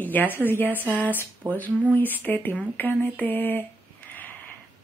Γεια σας, γεια σας, πώς μου είστε, τι μου κάνετε.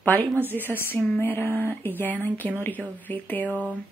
Πάλι μαζί σας σήμερα για έναν καινούριο βίντεο.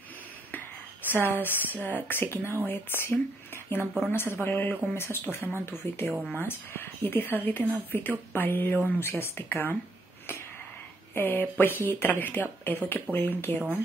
Σας ε, ξεκινάω έτσι για να μπορώ να σας βάλω λίγο μέσα στο θέμα του βίντεο μας γιατί θα δείτε ένα βίντεο παλιό ουσιαστικά ε, που έχει τραβηχτεί εδώ και πολύ καιρό.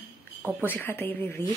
Όπως είχατε ήδη δει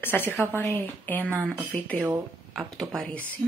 σας είχα βάλει ένα βίντεο από το Παρίσι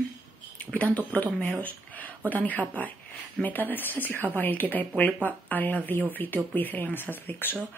που ήταν το πρώτο μέρος όταν είχα πάει. Μετά δεν σας είχα βάλει και τα υπόλοιπα άλλα δύο βίντεο που ήθελα να σας δείξω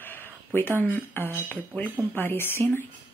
που ήταν το υπόλοιπο Παρίσι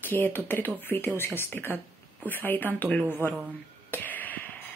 και το τρίτο βίντεο ουσιαστικά που θα ήταν το Λούβρο.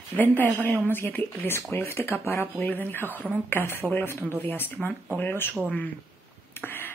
Δεν τα έβαλα όμως γιατί δυσκολεύτηκα πάρα πολύ, δεν είχα χρόνο καθόλου αυτόν το διάστημα. Όλος ο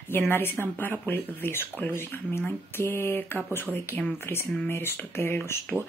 Γενάρης ήταν πάρα πολύ δύσκολος για μένα και κάπως ο Δεκέμβρης εν μέρη στο τέλος του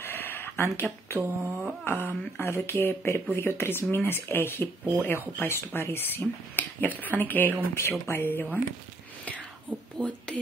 αν και από το, α, εδώ και περίπου 2-3 μήνες έχει που έχω πάει στο Παρίσι. Γι' αυτό φάνηκε λίγο πιο παλιό. Οπότε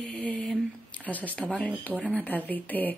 θα σας τα βάλω τώρα να τα δείτε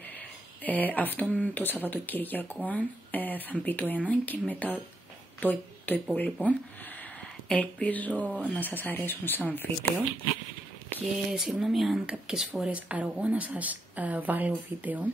ε, αυτόν το Σαββατοκυριακό ε, θα μπει το ένα και μετά το, το υπόλοιπο. Ελπίζω να σας αρέσουν σαν βίντεο και συγγνώμη αν κάποιες φορές αργώ να σας ε, βάλω βίντεο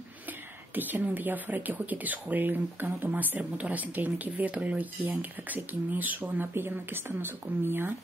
τυχαίνουν διάφορα και έχω και τη σχολή μου που κάνω το μάστερ μου τώρα στην κλινική διατολογία και θα ξεκινήσω να πηγαίνω και στα νοσοκομεία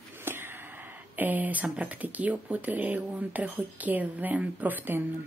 ε, σαν πρακτική, οπότε λίγο τρέχω και δεν προφταίνω.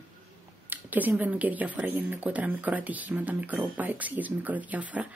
Και συμβαίνουν και διάφορα γενικότερα μικρό ατυχήματα, μικρό παρεξηγήσεις, μικρό διάφορα.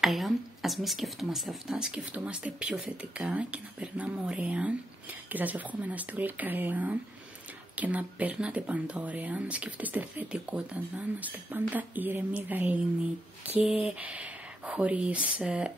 Αλλά ας μην σκεφτόμαστε αυτά, σκεφτόμαστε πιο θετικά και να περνάμε ωραία και θα σε εύχομαι να είστε όλοι καλά και να περνάτε πάντα ωραία, να σκεφτείτε θετικότατα, να είστε πάντα ήρεμοι, γαλήνοι και χωρίς ε,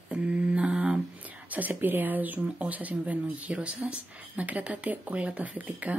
να σας επηρεάζουν όσα συμβαίνουν γύρω σας, να κρατάτε όλα τα θετικά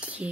και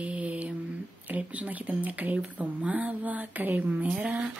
ελπίζω να έχετε μια καλή εβδομάδα, καλή μέρα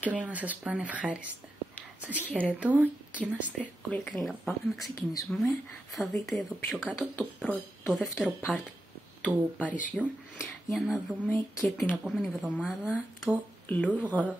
και όλα να σας πάνε ευχάριστα. Σας χαιρετώ και να είστε όλοι καλά. Πάμε να ξεκινήσουμε. Θα δείτε εδώ πιο κάτω το, το δεύτερο part του Παρισιού για να δούμε και την επόμενη εβδομάδα το Louvre.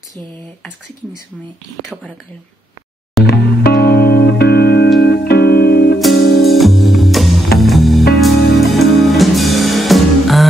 Και ας ξεκινήσουμε intro παρακαλώ.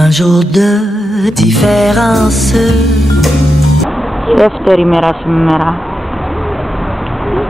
Un jour de différence. Δεύτερη μέρα σήμερα.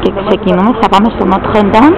Και ξεκινούμε, θα πάμε στο Notre Dame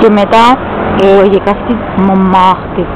και μετά λογικά στη Μομάχτη.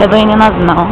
Εδώ είναι ένας ναό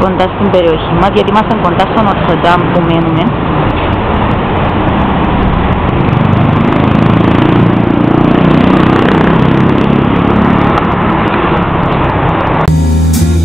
κοντά στην περιοχή μας γιατί είμαστε κοντά στο Νοτροντάμ που μένουμε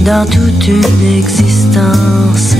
Dans toute une existence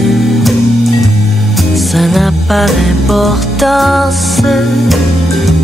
ça n'a pas d'importance,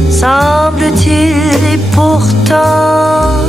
semble-t-il, et pourtant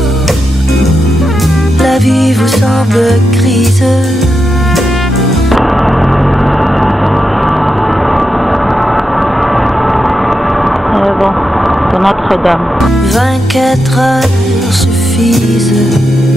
la vie vous semble grise. Euh, bon, Notre-Dame. 24 heures suffisent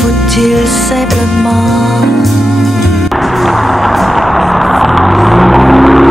faut-il simplement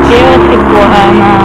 Και στην Ποάνα.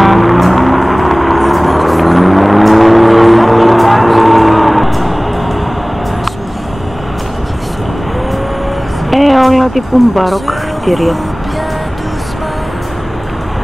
Ε, όλα τύπου μπαρόκ κτίρια.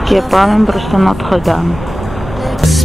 Και πάμε προς το Notre Dame.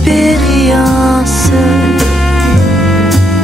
expérience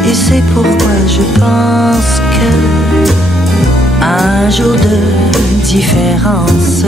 Et c'est pourquoi je pense que un jour de différence,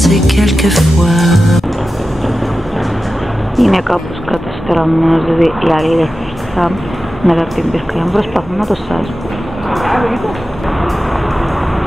c'est quelquefois. Είναι κάπως καταστραμμένος, δηλαδή η αλήθεια μετά την πυρκαγιά προσπαθούν να το σάσουν.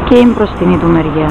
Και η μπροστινή του μεριά.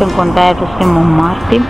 Είμαστε κοντά εδώ στη Μομάρτη.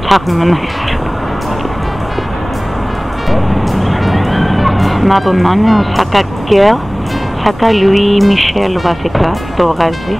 Ψάχνουμε να ξέρω. Να τον να είναι ο Σακακέλ. Σακα Λουί Μισελ βασικά το γαζί.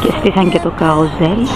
Και στήσαν και το καοζέλ.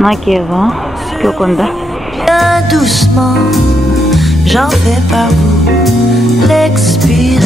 Makieva, Kyokonda. Doucement, j'en fais par vous l'expérience.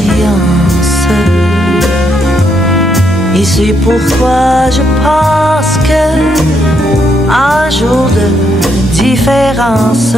Et c'est pourquoi je pense que un jour de différence,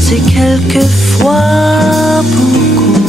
c'est quelquefois beaucoup.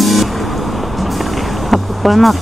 А буквально в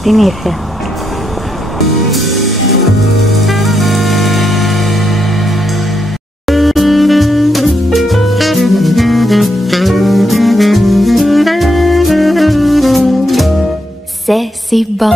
C'est si bon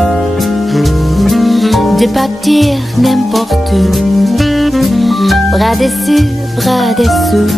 de partir n'importe où, bras dessus, bras dessous,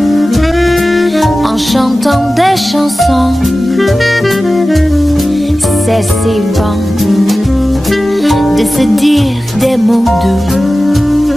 en chantant des chansons. C'est si bon de se dire des mots doux,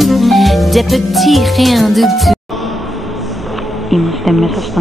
des petits riens de tout. Είμαστε μέσα στο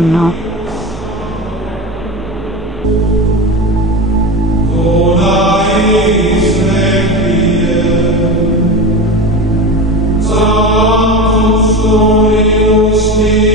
Sanctus Dominus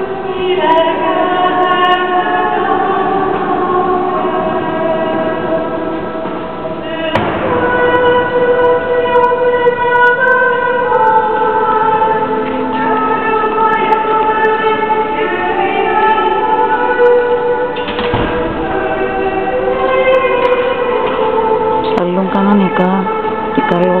Chicago.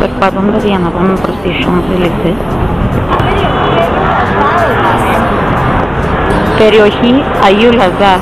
Περπατώντας για να πάμε προς τη Champs-Élysées. Περιοχή Αγίου Λαζάρ.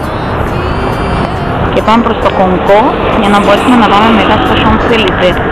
Και πάμε προς το Κονκό για να μπορέσουμε να πάμε μετά στο Champs-Élysées.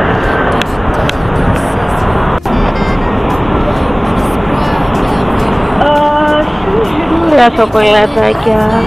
Ωραία σοκολατάκια.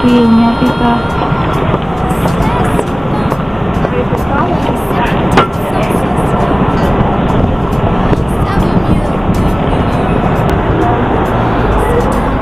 Χιλιάτικα.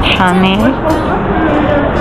Chanel.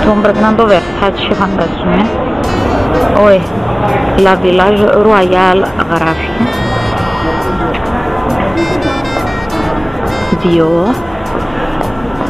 Τον πρέπει να είναι το Versace φαντάζομαι. Όχι. La Village Royal γράφει. Δυο.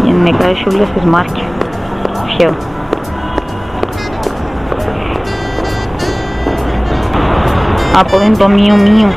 Γενικά έχει όλες τις μάρκες. Ποιο; Από είναι το Μίου Μίου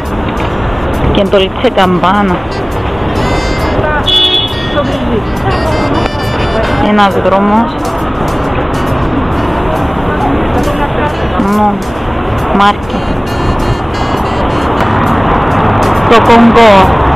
και το Λίτσε Καμπάνα. Ένας δρόμος. Νο, μάρκες. Το Κονγκό.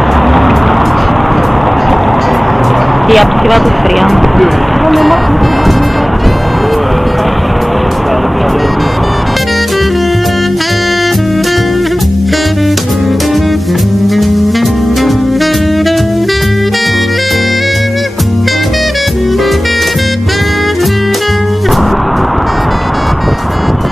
Η αψίβα του Φριάν.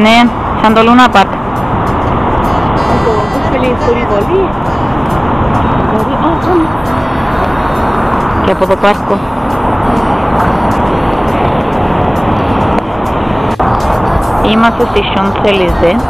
Ναι, σαν το Λούνα Πάρκ. Και από το πάρκο. Είμαστε στη Champs-Élysées,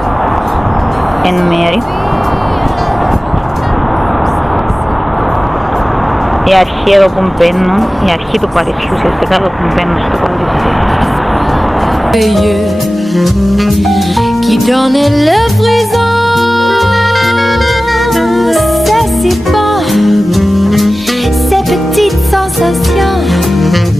εν μέρη. Η αρχή εδώ που μπαίνω, η αρχή του Παρισιού, ουσιαστικά εδώ που μπαίνω στο Παρίσι. merveilleux qui donnait le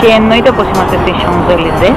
Και εννοείται πως είμαστε σε Σιοντολιδέ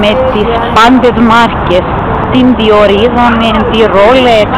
Με τις πάντες μάρκες Την Διορίζανε, τη Ρόλεξ,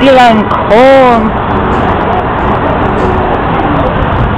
τη Lancôme,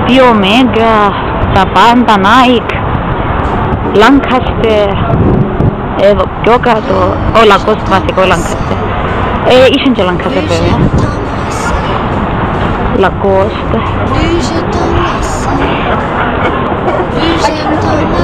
τη Omega, τα πάντα Nike, Lancaster, εδώ πιο κάτω, ο Lacoste βασικό Lancaster. Ε, είχε και Lancaster βέβαια. Lacoste.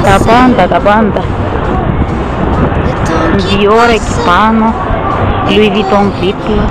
Τα πάντα, τα πάντα. Δύο ώρα εκεί πάνω. Louis Vuitton δίπλα.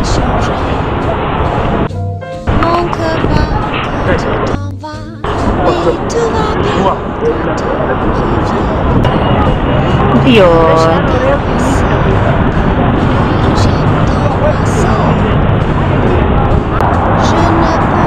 Δύο ώρες.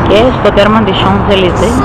Και στο τέρμα της Champs-Élysées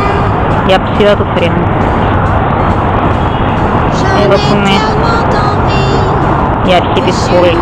η αψίδα του Φριάν. Εδώ που είναι η αρχή της πόλης.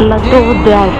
La Tour d'Eiffel.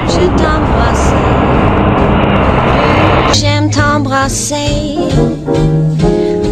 J'aime t'embrasser,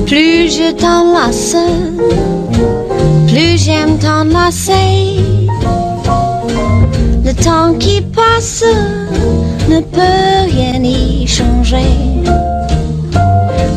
plus je t'enlace, plus j'aime t'enlacer. Le temps qui passe ne peut rien y changer.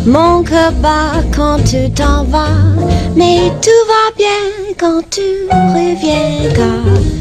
Mon cœur bat quand tu t'en vas, mais tout va bien quand tu reviens.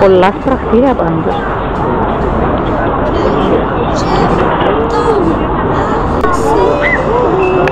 Πολλά στραχτήρια πάντως.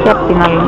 Και απ' την άλλη.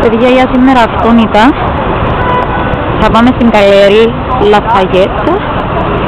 Παιδιά, για σήμερα αυτόν ήταν. Θα πάμε στην καλερί Λαφαγέτα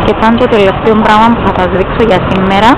και θα είναι το τελευταίο πράγμα που θα σας δείξω για σήμερα.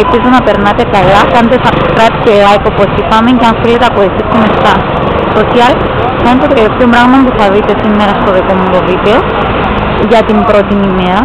Ελπίζω να περνάτε καλά. Κάντε subscribe και like όπως είπαμε και αν θέλετε ακολουθήστε στα social. Θα είναι το τελευταίο πράγμα που θα δείτε σήμερα στο δικό μου το βίντεο για την πρώτη ημέρα.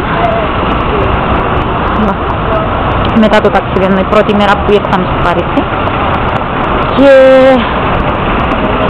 μετά το ταξίδι, είναι η πρώτη μέρα που ήρθαμε στο Παρίσι. Και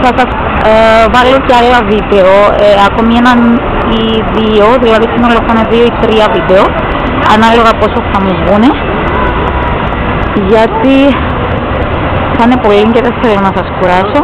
θα σας ε, βάλω και άλλα βίντεο, ε, ακόμη έναν ή δύο, δηλαδή σύνολο θα είναι δύο ή τρία βίντεο, ανάλογα πόσο θα μου βγούνε, γιατί θα είναι πολύ και δεν θέλω να σας κουράσω.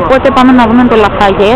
Οπότε πάμε να δούμε το Λαφαγέ,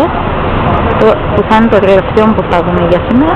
που θα είναι το τελευταίο που θα δούμε για σήμερα.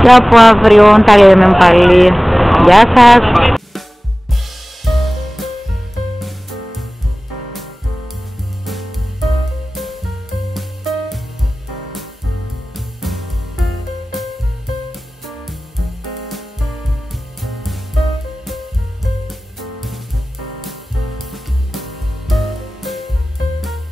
Και από αύριο τα λέμε πάλι. Γεια σας!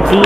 ready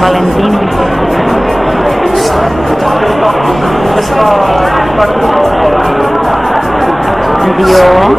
Valentino. Dio.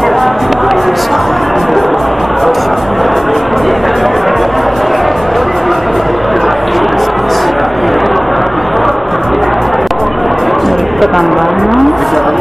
tocambana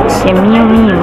es mío mío.